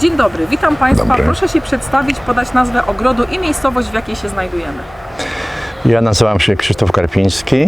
Dzień dobry, witam Państwa. Dobry. Proszę się przedstawić, podać nazwę ogrodu i miejscowość, w jakiej się znajdujemy. Ja nazywam się Krzysztof Karpiński.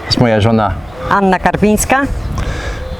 To jest moja żona. Anna Karpińska.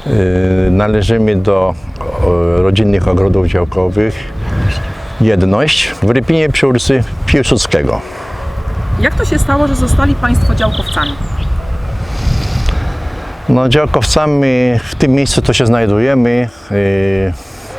Yy, Należymy do rodzinnych ogrodów działkowych Jedność w Rypinie przy ulicy Piłsudskiego. Jak to się stało, że zostali Państwo działkowcami? No, działkowcami w tym miejscu to się znajdujemy. Yy,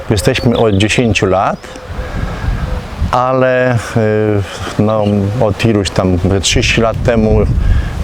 Jesteśmy od 10 lat, ale yy, no, od iluś tam 30 lat temu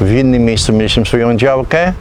w innym miejscu mieliśmy swoją działkę.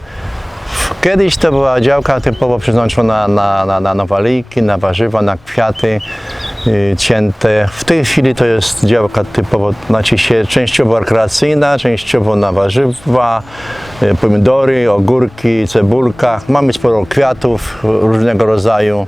Kiedyś to była działka typowo przeznaczona na, na, na, na na warzywa, na kwiaty yy, cięte. W tej chwili to jest działka typowo, znaczy się częściowo rekreacyjna, częściowo na warzywa, yy, pomidory, ogórki, cebulka. Mamy sporo kwiatów różnego rodzaju.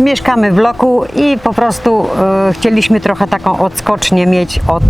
Mieszkamy w bloku i po prostu e, chcieliśmy trochę taką odskocznię mieć od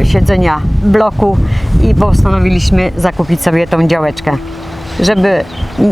e, siedzenia bloku i postanowiliśmy zakupić sobie tą działeczkę, żeby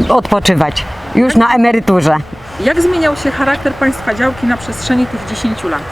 odpoczywać już na emeryturze. Jak zmieniał się charakter Państwa działki na przestrzeni tych 10 lat?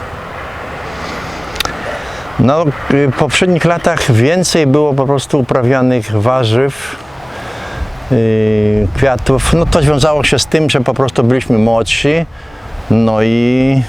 No, y, w poprzednich latach więcej było po prostu uprawianych warzyw, kwiatów. No to wiązało się z tym, że po prostu byliśmy młodsi. No i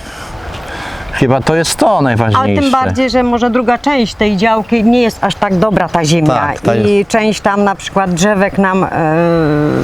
chyba to jest to Ale najważniejsze. tym bardziej, że może druga część tej działki nie jest aż tak dobra ta ziemia Tak, ta i jest- część tam na przykład drzewek nam e,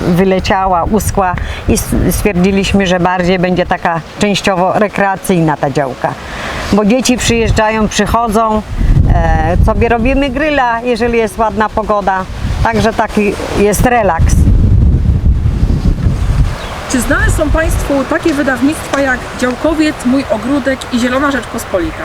wyleciała, uschła i stwierdziliśmy, że bardziej będzie taka częściowo rekreacyjna ta działka. Bo dzieci przyjeżdżają, przychodzą, e, sobie robimy gryla, jeżeli jest ładna pogoda. Także taki jest relaks. Czy znane są Państwu takie wydawnictwa jak Działkowiec, Mój Ogródek i Zielona Rzeczpospolita?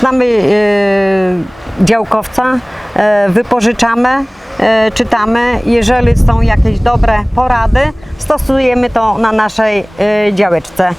Znamy e, działkowca, e, wypożyczamy, e, czytamy. Jeżeli są jakieś dobre porady, stosujemy to na naszej e, działeczce.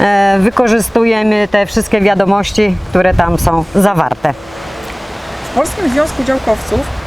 E, wykorzystujemy te wszystkie wiadomości, które tam są zawarte. W Polskim Związku Działkowców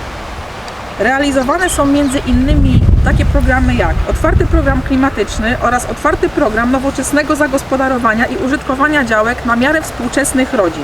realizowane są między innymi takie programy jak otwarty program klimatyczny oraz otwarty program nowoczesnego zagospodarowania i użytkowania działek na miarę współczesnych rodzin.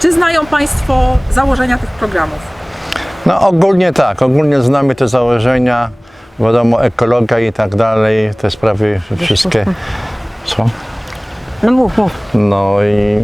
Czy znają Państwo założenia tych programów? No ogólnie tak, ogólnie znamy te założenia, wiadomo, ekologia i tak dalej, te sprawy wszystkie. Co? No mów, mów. No i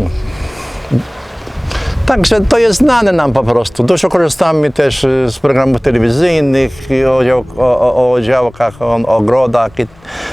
Także to jest znane nam po prostu. Dużo korzystamy też y, z programów telewizyjnych o, o, o, działkach, o, o ogrodach.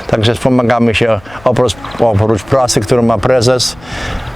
Także wspomagamy się oprócz, oprócz którą ma prezes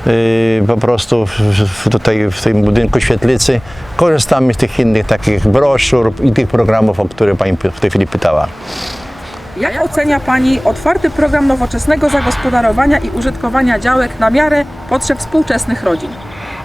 y, po prostu w, tutaj w tym budynku świetlicy. Korzystamy z tych innych takich broszur i tych programów, o które Pani w tej chwili pytała. Jak ocenia Pani otwarty program nowoczesnego zagospodarowania i użytkowania działek na miarę potrzeb współczesnych rodzin?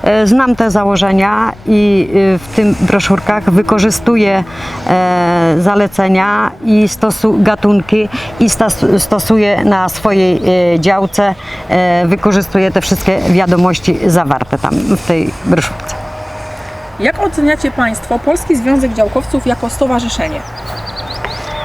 E, Znam te założenia i e, w tym broszurkach wykorzystuję e, zalecenia i stosu, gatunki i stosuję na swojej e, działce, wykorzystuję te wszystkie wiadomości zawarte tam w tej broszurce. Jak oceniacie Państwo Polski Związek Działkowców jako stowarzyszenie?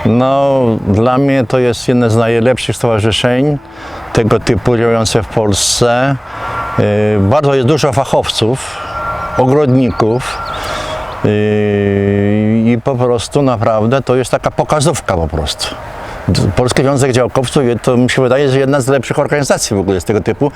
No, dla mnie to jest jedno z najlepszych stowarzyszeń tego typu działające w Polsce. Yy, Bardzo jest dużo fachowców, ogrodników yy, i po prostu naprawdę to jest taka pokazówka po prostu. Polski Związek Działkowców to mi się wydaje, że jedna z lepszych organizacji w ogóle z tego typu.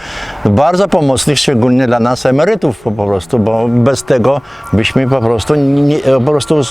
Bardzo pomocnych, szczególnie dla nas emerytów po prostu, bo bez tego byśmy po prostu, nie, po prostu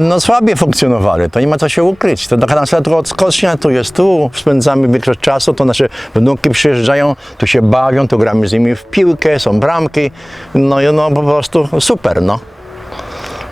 no słabiej funkcjonowali, to nie ma co się ukryć. To taka tylko odskocznia tu jest, tu spędzamy większość czasu, to nasze wnuki przyjeżdżają, tu się bawią, tu gramy z nimi w piłkę, są bramki, no i no po prostu super, no.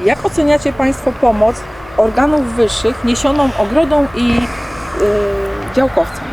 Jak oceniacie Państwo pomoc organów wyższych niesioną ogrodą i yy, działkowcom?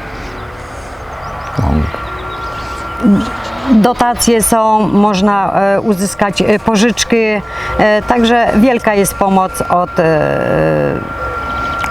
Dotacje są, można e, uzyskać e, pożyczki, e, także wielka jest pomoc od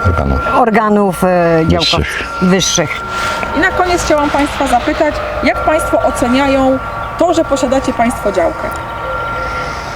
Organów. organów Wyższych. wyższych. I na koniec chciałam Państwa zapytać, jak Państwo oceniają to, że posiadacie Państwo działkę?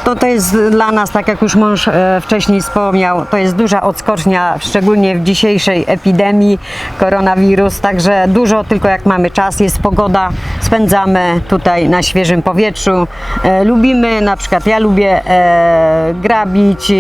To to jest dla nas, tak jak już mąż e, wcześniej wspomniał, to jest duża odskocznia, szczególnie w dzisiejszej epidemii koronawirus, także dużo tylko jak mamy czas, jest pogoda, spędzamy tutaj na świeżym powietrzu. E, lubimy, na przykład ja lubię e, grabić,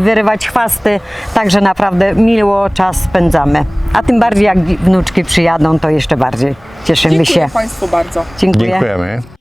wyrywać chwasty, także naprawdę miło czas spędzamy. A tym bardziej jak wnuczki przyjadą, to jeszcze bardziej cieszymy Dziękuję się. Państwu bardzo. Dziękuję. Dziękujemy.